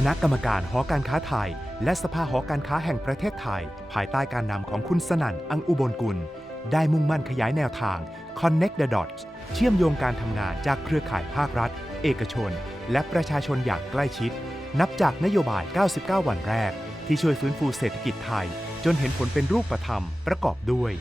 คณะกรรมการหอการค้าไทย และสภาหอการค้าแห่งประเทศไทย ภายใต้การนำของคุณสนั่น อังอุบลกุล ได้มุ่งมั่นขยายแนวทาง Connect the Dots เชื่อมโยงการทำงานจากเครือข่ายภาครัฐ เอกชน และประชาชนอย่างใกล้ชิด นับจากนโยบาย 99 วันแรก ที่ช่วยฟื้นฟูเศรษฐกิจไทย จนเห็นผลเป็นรูปธรรมประกอบด้วย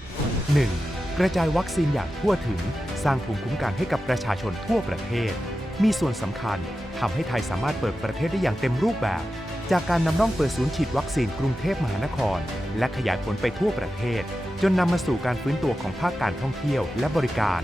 1. กระจายวัคซีนอย่างทั่วถึง สร้างภูมิคุ้มกันให้กับประชาชนทั่วประเทศ มีส่วนสำคัญ ทำให้ไทยสามารถเปิดประเทศได้อย่างเต็มรูปแบบ จากการนำร่องเปิดศูนย์ฉีดวัคซีนกรุงเทพมหานคร และขยายผลไปทั่วประเทศ จนนำมาสู่การฟื้นตัวของภาคการท่องเที่ยวและบริการ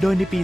โดยในปี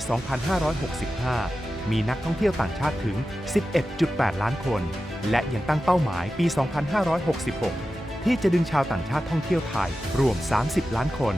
2565 มีนักท่องเที่ยวต่างชาติถึง 11.8 ล้านคน และยังตั้งเป้าหมายปี 2566 ที่จะดึงชาวต่างชาติท่องเที่ยวไทยรวม 30 ล้านคน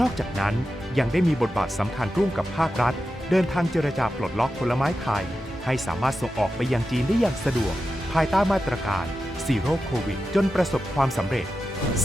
นอกจากนั้นยังได้มีบทบาทสำคัญร่วมกับภาครัฐ เดินทางเจรจาปลดล็อกผลไม้ไทย ให้สามารถส่งออกไปยังจีนได้อย่างสะดวก ภายใต้มาตรการซีโร่โควิดจนประสบความสำเร็จ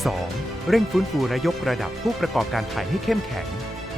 2. เร่งฟื้นฟูและยกระดับผู้ประกอบการไทยให้เข้มแข็ง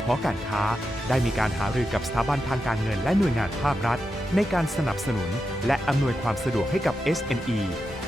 หอการค้าได้มีการหารือกับสถาบันทางการเงินและหน่วยงานภาครัฐ ในการสนับสนุน และอำนวยความสะดวกให้กับ SME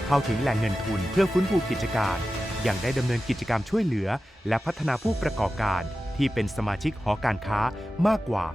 เข้าถึงแหล่งเงินทุนเพื่อฟื้นฟูกิจการยังได้ดำเนินกิจกรรมช่วยเหลือ และพัฒนาผู้ประกอบการ ที่เป็นสมาชิกหอการค้ามากกว่า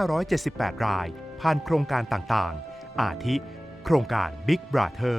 2,578 ราย ผ่านโครงการต่างๆ อาทิ โครงการ Big Brother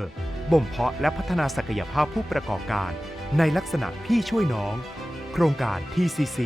บ่มเพาะและพัฒนาศักยภาพผู้ประกอบการในลักษณะพี่ช่วยน้อง โครงการ TCC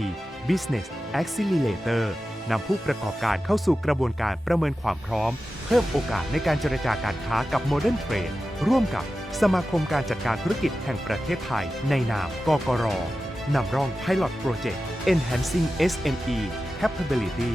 Business Accelerator นำผู้ประกอบการเข้าสู่กระบวนการประเมินความพร้อม เพิ่มโอกาสในการเจรจาการค้ากับ Modern Trade ร่วมกับสมาคมการจัดการธุรกิจแห่งประเทศไทย ในนามกกรนำร่อง Pilot Project Enhancing SME Capability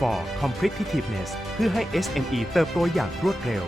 for Competitiveness เพื่อให้ SME เติบโตอย่างรวดเร็ว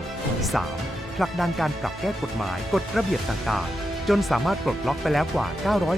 3. ผลักดันการปรับแก้กฎหมายกฎระเบียบต่างๆ จนสามารถปลดล็อกไปแล้วกว่า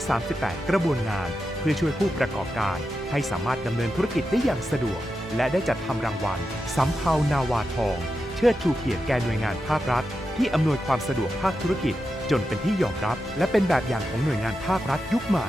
938 กระบวนงาน เพื่อช่วยผู้ประกอบการ ให้สามารถดำเนินธุรกิจได้อย่างสะดวก และได้จัดทำรางวัลสำเภานาวาทอง เชิดชูเกียรติแก่หน่วยงานภาครัฐ ที่อำนวยความสะดวกภาคธุรกิจ จนเป็นที่ยอมรับ และเป็นแบบอย่างของหน่วยงานภาครัฐยุคใหม่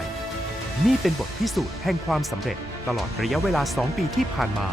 นี่เป็นบทพิสูจน์แห่งความสำเร็จ ตลอดระยะเวลา 2 ปีที่ผ่านมา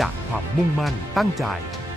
จากความมุ่งมั่นตั้งใจ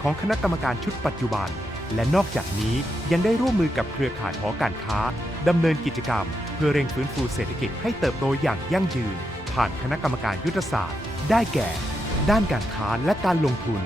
ของคณะกรรมการชุดปัจจุบัน และนอกจากนี้ยังได้ร่วมมือกับเครือข่ายหอการค้าดำเนินกิจกรรม เพื่อเร่งฟื้นฟูเศรษฐกิจให้เติบโตอย่างยั่งยืน ผ่านคณะกรรมการยุทธศาสตร์ ได้แก่ ด้านการค้าและการลงทุน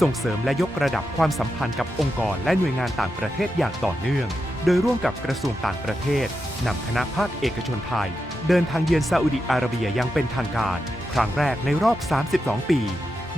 ส่งเสริมและยกระดับความสัมพันธ์กับองค์กรและหน่วยงานต่างประเทศอย่างต่อเนื่อง โดยร่วมกับกระทรวงต่างประเทศนำคณะภาคเอกชนไทย เดินทางเยือนซาอุดิอาระเบียอยังเป็นทางการ ครั้งแรกในรอบ 32 ปี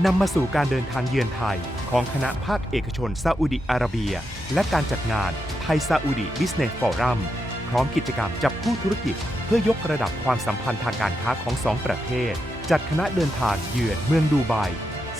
นำมาสู่การเดินทางเยือนไทย ของคณะภาคเอกชนซาอุดิอาระเบีย และการจัดงานไทยซาอุดิบิสเนสฟอรัมพร้อมกิจกรรมจับคู่ธุรกิจ เพื่อยกระดับความสัมพันธ์ทางการค้าของสองประเทศ จัดคณะเดินทางเยือนเมืองดูไบ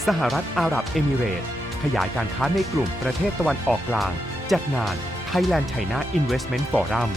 สหรัฐอาหรับเอมิเรตส์ขยายการค้าในกลุ่มประเทศตะวันออกกลาง จัดงาน Thailand China Investment Forum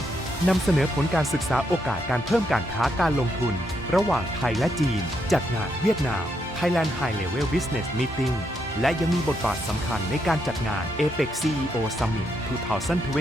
นำเสนอผลการศึกษาโอกาสการเพิ่มการค้าการลงทุน ระหว่างไทยและจีน จัดงานเวียดนาม Thailand High Level Business Meeting และยังมีบทบาทสำคัญในการจัดงาน APEC CEO Summit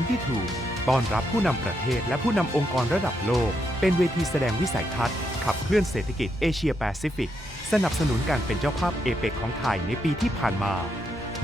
2022 ต้อนรับผู้นำประเทศและผู้นำองค์กรระดับโลก เป็นเวทีแสดงวิสัยทัศน์ ขับเคลื่อนเศรษฐกิจเอเชียแปซิฟิก สนับสนุนการเป็นเจ้าภาพเอเปกของไทยในปีที่ผ่านมา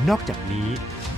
นอกจากนี้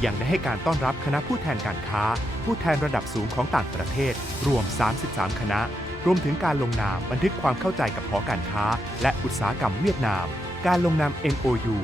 ยังได้ให้การต้อนรับคณะผู้แทนการค้า ผู้แทนระดับสูงของต่างประเทศ รวม 33 คณะ รวมถึงการลงนามบันทึกความเข้าใจกับหอการค้า และอุตสาหกรรมเวียดนาม การลงนาม MOU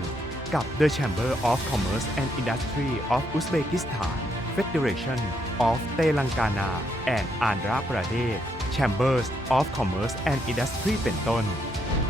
กับ The Chamber of Commerce and Industry of Uzbekistan Federation of Telangana and Andhra Pradesh Chambers of Commerce and Industry เป็นต้น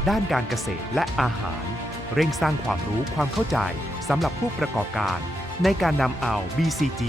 ด้านการเกษตรและอาหาร เร่งสร้างความรู้ความเข้าใจสำหรับผู้ประกอบการ ในการนำเอา BCG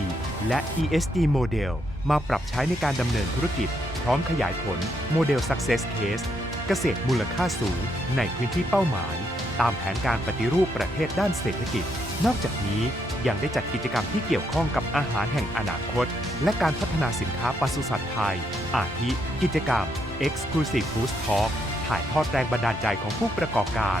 และ ESG โมเดลมาปรับใช้ในการดำเนินธุรกิจ พร้อมขยายผลโมเดล Success Case เกษตรมูลค่าสูงในพื้นที่เป้าหมาย ตามแผนการปฏิรูปประเทศด้านเศรษฐกิจ นอกจากนี้ยังได้จัดกิจกรรมที่เกี่ยวข้องกับอาหารแห่งอนาคต และการพัฒนาสินค้าปศุสัตว์ไทย อาทิกิจกรรม Exclusive Food Talk ถ่ายทอดแรงบันดาลใจของผู้ประกอบการ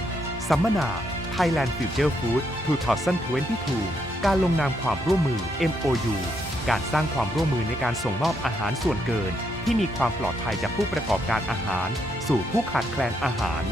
สัมมนา Thailand Future Food 2022 การลงนามความร่วมมือ MOU การสร้างความร่วมมือในการส่งมอบอาหารส่วนเกิน ที่มีความปลอดภัยจากผู้ประกอบการอาหาร สู่ผู้ขาดแคลนอาหาร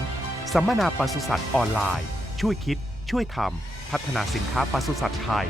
สัมมนาปศุสัตว์ออนไลน์ ช่วยคิด ช่วยทำพัฒนาสินค้าปศุสัตว์ไทย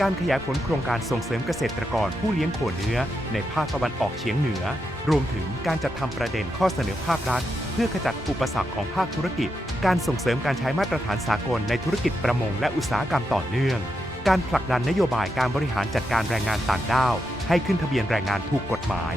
การขยายผลโครงการส่งเสริมเกษตรกรผู้เลี้ยงโคเนื้อ ในภาคตะวันออกเฉียงเหนือ รวมถึงการจัดทำประเด็นข้อเสนอภาครัฐ เพื่อขจัดอุปสรรคของภาคธุรกิจ การส่งเสริมการใช้มาตรฐานสากลในธุรกิจประมงและอุตสาหกรรมต่อเนื่อง การผลักดันนโยบายการบริหารจัดการแรงงานต่างด้าว ให้ขึ้นทะเบียนแรงงานถูกกฎหมาย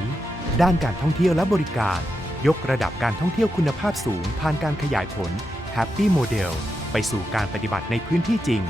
ด้านการท่องเที่ยวและบริการ ยกระดับการท่องเที่ยวคุณภาพสูง ผ่านการขยายผล Happy Model ไปสู่การปฏิบัติในพื้นที่จริง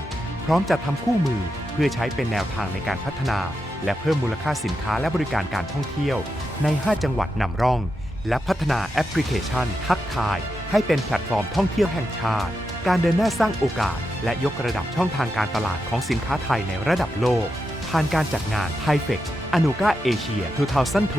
พร้อมจัดทำคู่มือเพื่อใช้เป็นแนวทางในการพัฒนา และเพิ่มมูลค่าสินค้าและบริการการท่องเที่ยว ใน 5 จังหวัดนำร่อง และพัฒนาแอปพลิเคชันทักทาย ให้เป็นแพลตฟอร์มท่องเที่ยวแห่งชาติ การเดินหน้าสร้างโอกาส และยกระดับช่องทางการตลาดของสินค้าไทยในระดับโลก ผ่านการจัดงาน t h a i f e x a n u g a Asia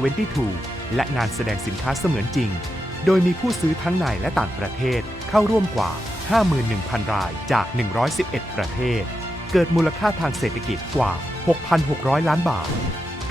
2022 และงานแสดงสินค้าเสมือนจริง โดยมีผู้ซื้อทั้งในและต่างประเทศเข้าร่วมกว่า 51,000 รายจาก 111 ประเทศ เกิดมูลค่าทางเศรษฐกิจกว่า 6,600 ล้านบาท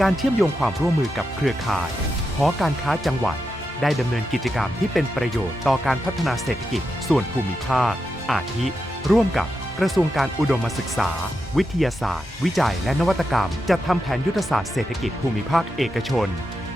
การเชื่อมโยงความร่วมมือกับเครือข่ายหอการค้าจังหวัด ได้ดำเนินกิจกรรมที่เป็นประโยชน์ต่อการพัฒนาเศรษฐกิจส่วนภูมิภาค อาทิ ร่วมกับกระทรวงการอุดมศึกษา วิทยาศาสตร์ วิจัย และนวัตกรรม จัดทำแผนยุทธศาสตร์เศรษฐกิจภูมิภาคเอกชน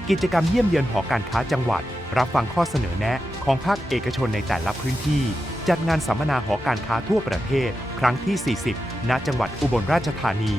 กิจกรรมเยี่ยมเยือนหอการค้าจังหวัด รับฟังข้อเสนอแนะของภาคเอกชนในแต่ละพื้นที่ จัดงานสัมมนาหอการค้าทั่วประเทศ ครั้งที่ 40 ณ จังหวัดอุบลราชธานี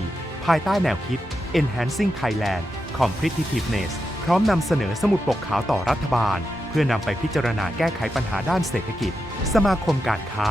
ภายใต้แนวคิด Enhancing Thailand Competitiveness พร้อมนำเสนอสมุดปกขาวต่อรัฐบาล เพื่อนำไปพิจารณาแก้ไขปัญหาด้านเศรษฐกิจ สมาคมการค้า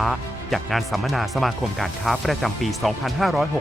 จัดงานสัมมนาสมาคมการค้าประจำปี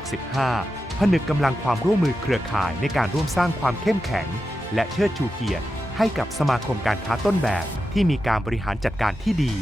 2565 ผนึกกำลังความร่วมมือเครือข่ายในการร่วมสร้างความเข้มแข็ง และเชิดชูเกียรติ ให้กับสมาคมการค้าต้นแบบที่มีการบริหารจัดการที่ดี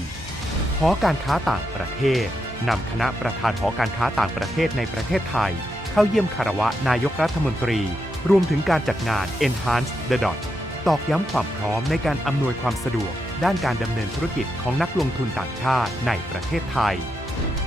หอการค้าต่างประเทศนำคณะประธานหอการค้าต่างประเทศในประเทศไทย เข้าเยี่ยมคารวะนายกรัฐมนตรี รวมถึงการจัดงาน Enhance the Dot ตอกย้ำความพร้อมในการอำนวยความสะดวก ด้านการดำเนินธุรกิจของนักลงทุนต่างชาติในประเทศไทย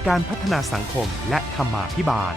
การพัฒนาสังคมและธรรมาภิบาล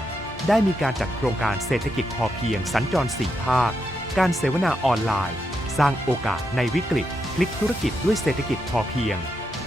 ได้มีการจัดโครงการเศรษฐกิจพอเพียงสัญจรสี่ภาค การเสวนาออนไลน์ สร้างโอกาสในวิกฤตพลิกธุรกิจด้วยเศรษฐกิจพอเพียง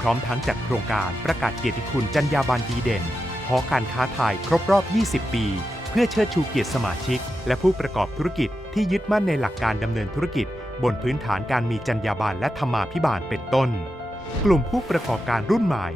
พร้อมทั้งจัดโครงการประกาศเกียรติคุณจรรยาบรรณดีเด่นหอการค้าไทยครบรอบ 20 ปี พื่อเชิดชูเกียรติสมาชิก และผู้ประกอบธุรกิจที่ยึดมั่นในหลักการดำเนินธุรกิจ บนพื้นฐานการมีจรรยาบรรณและธรรมาภิบาลเป็นต้น กลุ่มผู้ประกอบการรุ่นใหม่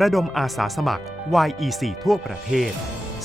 ระดมอาสาสมัคร YEC ทั่วประเทศ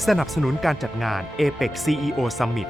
สนับสนุนการจัดงาน APEC CEO Summit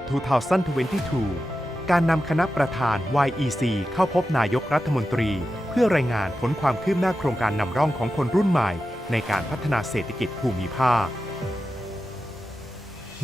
2022 การนำคณะประธาน YEC เข้าพบนายกรัฐมนตรี เพื่อรายงานผลความคืบหน้าโครงการนำร่องของคนรุ่นใหม่ ในการพัฒนาเศรษฐกิจภูมิภาค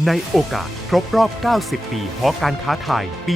ในโอกาสครบรอบ 90 ปีหอการค้าไทย ปี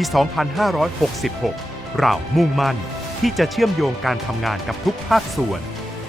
2566 เรามุ่งมั่นที่จะเชื่อมโยงการทำงานกับทุกภาคส่วน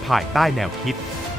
ภายใต้แนวคิด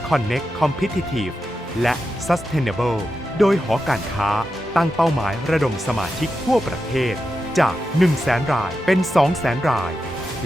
Connect Competitive และ Sustainable โดยหอการค้าตั้งเป้าหมายระดมสมาชิกทั่วประเทศ จาก 100,000 รายเป็น 200,000 ราย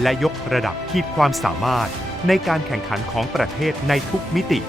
และยกระดับขีดความสามารถในการแข่งขันของประเทศในทุกมิติ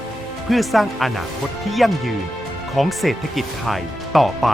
เพื่อสร้างอนาคตที่ยั่งยืน ของเศรษฐกิจไทยต่อไป